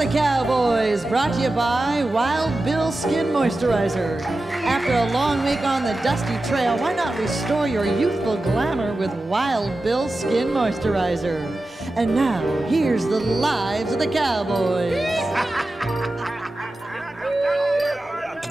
the Cowboys, brought to you by Wild Bill Skin Moisturizer. After a long week on the dusty trail, why not restore your youthful glamour with Wild Bill Skin Moisturizer? And now, here's the lives of the Cowboys.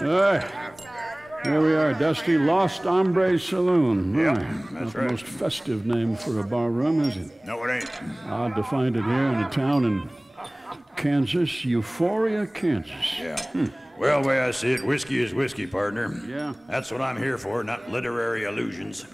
All right. Here we are, Dusty Lost Hombre Saloon. Yep, My, that's not the right. most festive name for a bar room, is it? No, it ain't. Odd to find it here in a town in Kansas, Euphoria, Kansas. Yeah. Well, the way I see it, whiskey is whiskey, partner. Yeah. That's what I'm here for, not literary illusions.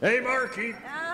Hey, barkeep, uh,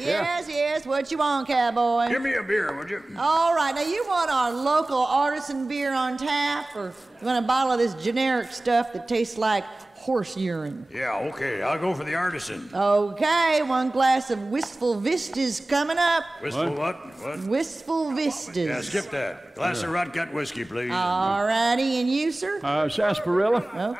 Yes, yes, what you want, Cowboy? give me a beer, would you? All right, now you want our local artisan beer on tap, or you want a bottle of this generic stuff that tastes like horse urine? Yeah, okay, I'll go for the artisan. Okay, one glass of Wistful Vistas coming up. Wistful what? What? Wistful Vistas. Yeah, skip that. Glass of rot gut whiskey, please. All righty, and you, sir? Uh, Sarsaparilla, Oh,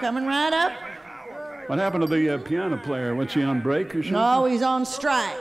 coming right up. what happened to the uh, piano player? What's he on break or something? No, he's on strike.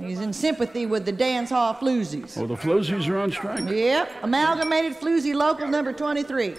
He's in sympathy with the dance hall floozies. Oh, the Floozies are on strike? Yep, Amalgamated Floozy Local number 23.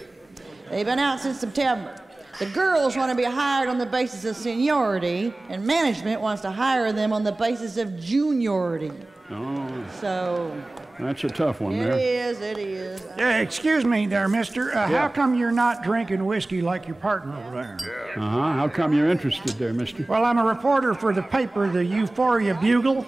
They've been out since September. The girls want to be hired on the basis of seniority, and management wants to hire them on the basis of juniority. Oh, So, that's a tough one it there. is, it is. Yeah, excuse me there, mister. Uh, Yeah. How come you're not drinking whiskey like your partner over there? Uh huh. How come you're interested there, mister? Well, I'm a reporter for the paper, the Euphoria Bugle.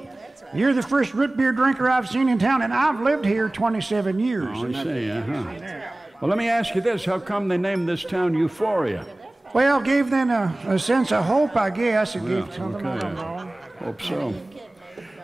You're the first root beer drinker I've seen in town, and I've lived here 27 years. Oh, I see, uh huh. Well, let me ask you this how come they named this town Euphoria? Well, gave them a, a sense of hope, I guess. It Well, gave some of them, okay. Hope so.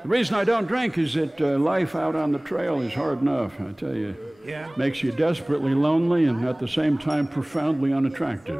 The reason I don't drink is that uh, life out on the trail is hard enough, I tell you. Yeah. Makes you desperately lonely and at the same time profoundly unattractive.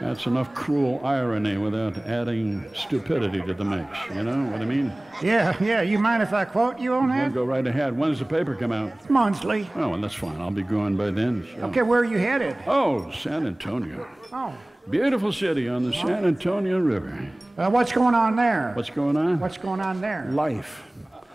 That's enough cruel irony without adding stupidity to the mix. You know what I mean? Yeah, yeah. You mind if I quote you on Well, that? go right ahead. When does the paper come out? Monthly. Oh, well, that's fine. I'll be going by then. so- Okay, where are you headed? Oh, San Antonio. Oh. Beautiful city on the San Antonio River. Uh, what's going on there? What's going on? What's going on there? Life.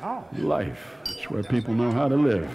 Oh. Life. It's where people know how to live.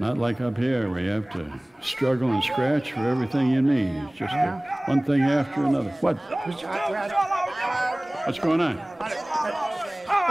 Not like up here where you have to struggle and scratch for everything you need. It's just Yeah. a, one thing after another. What? What's going on?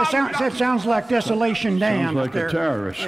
It sounds, that sounds like Desolation Dan. Sounds like up there. a terrorist.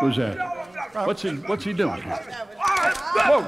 Who's that? What's he What's he doing? Whoa!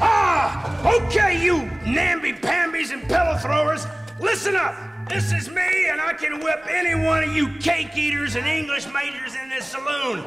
Ah! Okay, you namby-pambies and pillow throwers, listen up. This is me, and I can whip any one of you cake eaters and English majors in this saloon.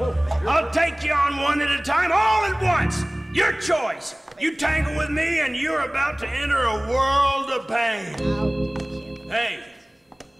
I'll take you on one at a time, all at once. Your choice. You tangle with me, and you're about to enter a world of pain. Hey,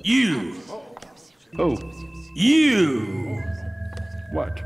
you, Oh, you. what?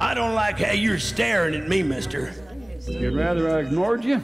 I don't like how you're staring at me, mister. You'd rather I ignored you?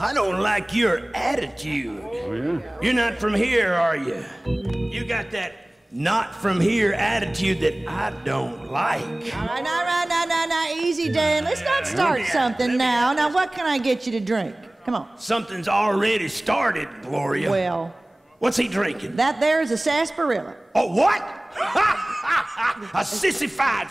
I don't like your attitude. Oh, yeah? You're not from here, are you? You got that not from here attitude that I don't like. All right, all right, now, now, now, easy, Dan. Let's not start something now. Now, what can I get you to drink? Come on. Something's already started, Gloria. Well, What's he drinking? that there is a sarsaparilla. Oh, what? a sissified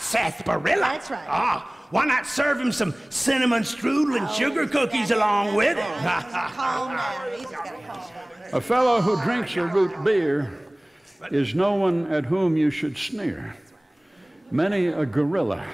sarsaparilla. That's right. Ah, why not serve him some cinnamon strudel and sugar cookies along with it? Calm down. He's got to calm down. A fellow who drinks a root beer is no one at whom you should sneer. Many a gorilla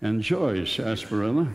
enjoys sarsaparilla,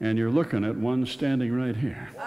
and you're looking at one standing right here.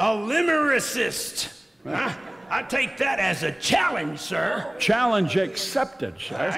A limericist. Huh? I take that as a challenge, sir. Challenge accepted, sir.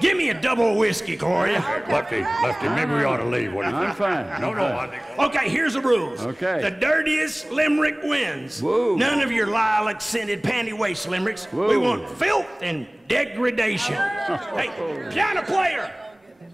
Give me a double whiskey, Gloria. Lefty, Lefty, maybe we ought to leave. What do you I'm think? fine. No, I'm no, fine. I think. Okay, here's the rules. Okay. The dirtiest limerick wins. Whoa. None of your lilac scented panty waist limericks. We want filth and degradation. hey, piano player!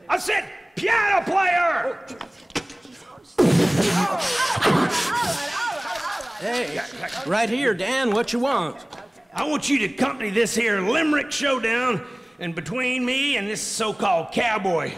I said piano player! Hey, right here, Dan. What you want? I want you to accompany this here limerick showdown, and between me and this so-called cowboy,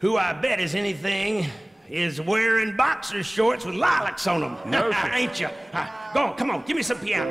who I bet is anything, is wearing boxer shorts with lilacs on them. No. Ain't you? Uh, go on, come on, give me some piano.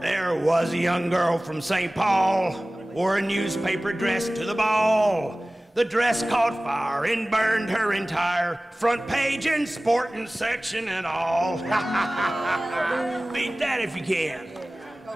There was a young girl from St. Paul, wore a newspaper dress to the ball. The dress caught fire and burned her entire front page and sporting section and all. Beat that if you can.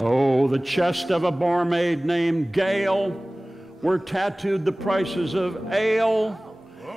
Oh, the chest of a barmaid named Gail were tattooed the prices of ale.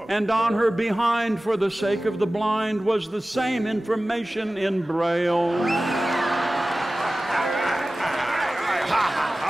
And on her behind, for the sake of the blind, was the same information in Braille.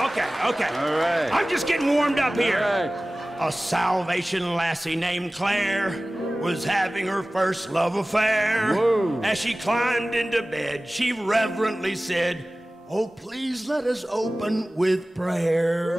Okay, okay. All right. I'm just getting warmed up here. Right. A Salvation lassie named Claire was having her first love affair. Whoa. As she climbed into bed, she reverently said, Oh, please let us open with prayer.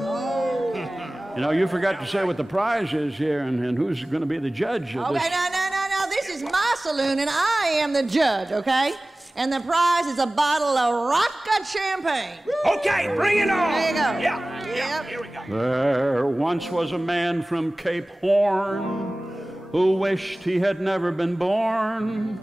You know, you forgot to say what the prize is here and, and who's going to be the judge of Okay, this. no, no, no, no. This is my saloon, and I am the judge, okay? And the prize is a bottle of Rocca champagne. Okay, bring it on. There you go. Yeah, yeah, Yep. here we go. There once was a man from Cape Horn who wished he had never been born,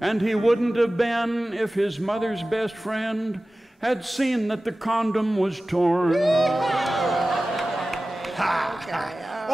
and he wouldn't have been if his mother's best friend had seen that the condom was torn.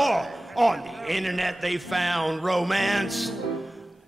Oh, on the internet they found romance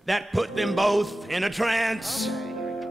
that put them both in a trance.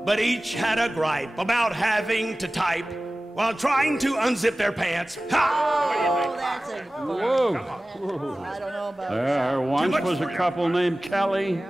But each had a gripe about having to type while trying to unzip their pants. Ha! Oh, that's a. Whoa! I don't know about There once was a couple named Kelly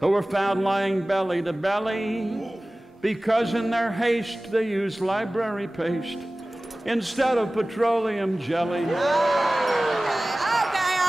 who were found lying belly to belly because in their haste they used library paste instead of petroleum jelly. Okay,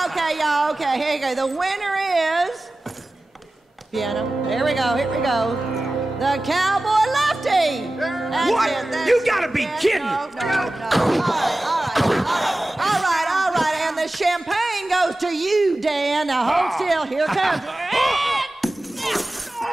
okay, y'all. Okay, here you go. The winner is piano. Here we go. Here we go. The cowboy lefty. That's What? it, that's You gotta be it. kidding. No, no, no. All right, all right, all right, all right, all right. And the champagne goes to you, Dan. Now hold ah. still. Here it comes. Oh!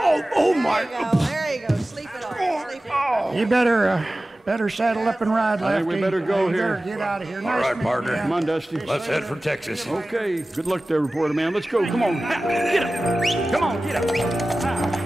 Oh, oh my. There you go. There you go. Sleep it off. Sleep it off. You better, uh, better saddle up and ride, I think we better go You here. better get out of here. All Nice right, partner. Come on, Dusty. Let's head for Texas. Okay, good luck there, reporter man. Let's go. Come on. Get up. Come on, get up.